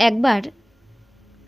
একবার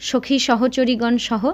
সখী সহচরীগণ সহ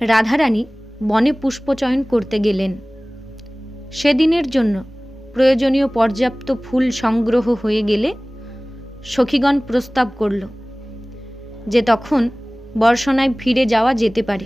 রাধারানী বনে পুষ্পচয়ন করতে গেলেন। সেদিনের জন্য প্রয়োজনীয় পর্যাপ্ত ফুল সংগ্রহ হয়ে গেলে সখীগণ প্রস্তাব করল যে তখন বর্ষণায় ফিরে যাওয়া যেতে পারে।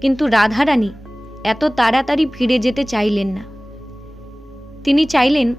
কিন্তু রাধারানী এত তাড়াতাড়ি ফিরে যেতে চাইলেন না। তিনি চাইলেন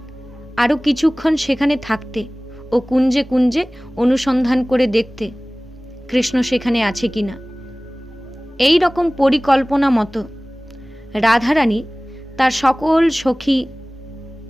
আরও কিছুক্ষণ সেখানে থাকতে ও কুঞ্জে কুঞ্জে অনুসন্ধান করে দেখতে, কৃষ্ণ সেখানে আছে কি না। এই রকম পরিকল্পনা মতো রাধারানী তার সকল সখী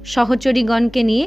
সহচরীগণকে নিয়ে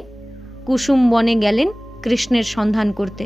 কুসুম বনে গেলেন কৃষ্ণের সন্ধান করতে।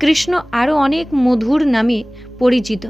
কৃষ্ণ আরও অনেক মধুর নামে পরিচিত,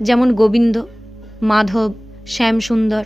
যেমন গোবিন্দ, মাধব, শ্যামসুন্দর,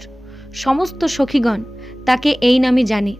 সমস্ত সখীগণ তাকে এই নামে জানে।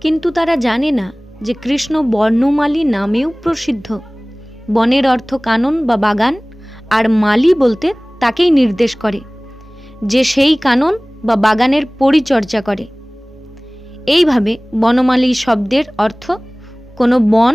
কিন্তু তারা জানে না যে কৃষ্ণ বর্ণমালী নামেও প্রসিদ্ধ। বনের অর্থ কানন বা বাগান, আর মালি বলতে তাকেই নির্দেশ করে, যে সেই কানন বা বাগানের পরিচর্যা করে। এইভাবে বনমালী শব্দের অর্থ কোনো বন,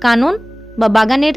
কানন বা বাগানের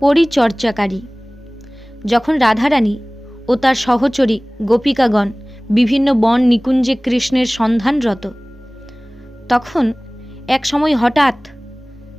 পরিচর্যাকারী। যখন রাধারানী ও তার সহচরী গোপিকাগণ বিভিন্ন বন নিকুঞ্জে কৃষ্ণের সন্ধানরত, তখন এক সময় হঠাৎ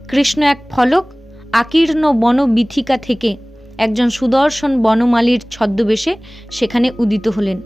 কৃষ্ণ এক ফলক আকীর্ণ বনবিথিকা থেকে একজন সুদর্শন বনমালীর ছদ্মবেশে সেখানে উদিত হলেন।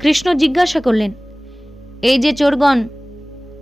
কৃষ্ণ জিজ্ঞাসা করলেন, এই যে চোরগণ,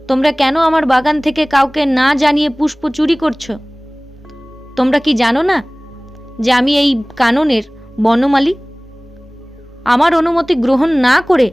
তোমরা কেন আমার বাগান থেকে কাউকে না জানিয়ে পুষ্প চুরি করছ? তোমরা কি জানো না যে আমি এই কাননের বনমালী? আমার অনুমতি গ্রহণ না করে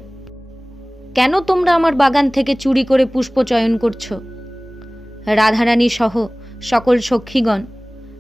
কেন তোমরা আমার বাগান থেকে চুরি করে পুষ্প চয়ন করছ? রাধারানী সহ সকল সখীগণ,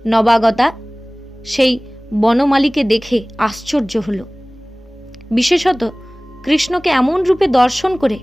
নবাগতা, সেই বনমালীকে দেখে আশ্চর্য হল। বিশেষত কৃষ্ণকে এমন রূপে দর্শন করে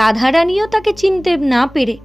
রাধারানীও তাকে চিনতে না পেরে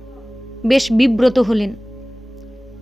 বেশ বিব্রত হলেন।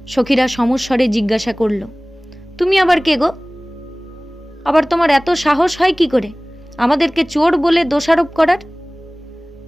সখীরা সমস্বরে জিজ্ঞাসা করল, তুমি আবার কে গো? আবার তোমার এত সাহস হয় কি করে? আমাদেরকে চোর বলে দোষারোপ করার?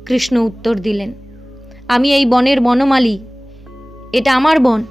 কৃষ্ণ উত্তর দিলেন, আমি এই বনের বনমালী, এটা আমার বন।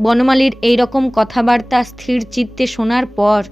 বনমালীর এই রকম কথাবার্তা স্থির চিত্তে শোনার পর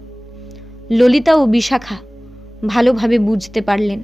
ললিতা ও বিশাখা ভালোভাবে বুঝতে পারলেন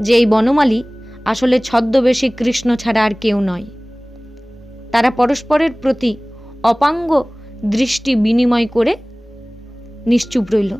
যে এই বনমালী আসলে ছদ্মবেশী কৃষ্ণ ছাড়া আর কেউ নয়। তারা পরস্পরের প্রতি অপাঙ্গ দৃষ্টি বিনিময় করে নিশ্চুপ রইল।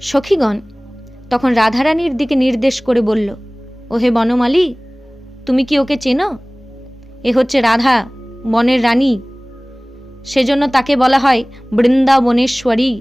সখীগণ তখন রাধারানীর দিকে নির্দেশ করে বলল ও হে বনমালী, তুমি কি ওকে চেনো? এ হচ্ছে রাধা, বনের রানী। সেজন্য তাকে বলা হয় বৃন্দাবনেশ্বরী।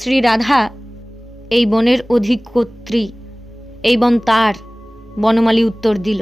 শ্রী রাধা এই বনের অধিকর্ত্রী এই বন তার বনমালী উত্তর দিল,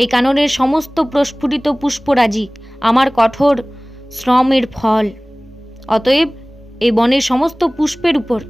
এই কাননের সমস্ত প্রস্ফুটিত পুষ্পরাজি আমার কঠোর শ্রমের ফল। অতএব এই বনের সমস্ত পুষ্পের উপর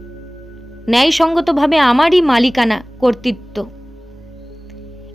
ন্যায়সঙ্গতভাবে আমারই মালিকানা কর্তৃত্ব।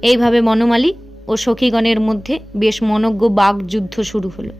এইভাবে বনমালী ও সখীগণের মধ্যে বেশ মনজ্ঞ বাগযুদ্ধ শুরু হলো।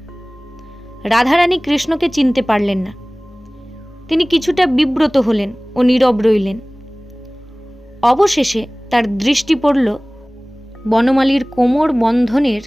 রাধারানী কৃষ্ণকে চিনতে পারলেন না। তিনি কিছুটা বিব্রত হলেন ও নীরব রইলেন। অবশেষে তার দৃষ্টি পড়ল বনমালীর কোমর বন্ধনের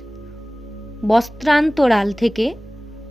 বস্ত্রান্তরাল থেকে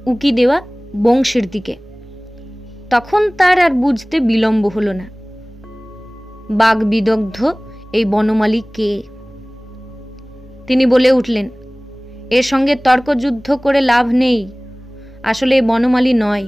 উকি দেওয়া বংশের দিকে। তখন তার আর বুঝতে বিলম্ব হলো না। বাঘ বিদগ্ধ এই বনমালী কে? তিনি বলে উঠলেন, এর সঙ্গে তর্কযুদ্ধ করে লাভ নেই। আসলে বনমালী নয়।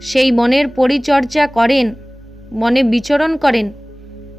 সেই বনের পরিচর্যা করেন, বনে বিচরণ করেন,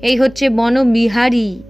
এই হচ্ছে বনবিহারী।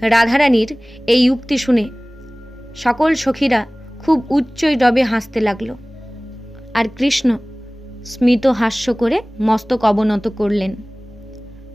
রাধারানীর এই উক্তি শুনে সকল সখীরা খুব উচ্চই রবে হাসতে লাগল। আর কৃষ্ণ স্মিত হাস্য করে মস্তক অবনত করলেন।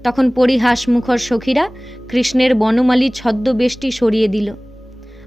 তখন পরিহাস মুখর সখীরা কৃষ্ণের বনমালী ছদ্মবেশটি সরিয়ে দিল।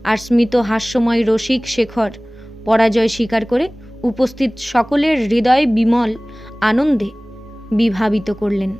আর স্মিত হাস্যময় রসিক শেখর পরাজয় স্বীকার করে উপস্থিত সকলের হৃদয় বিমল আনন্দে বিভাবিত করলেন।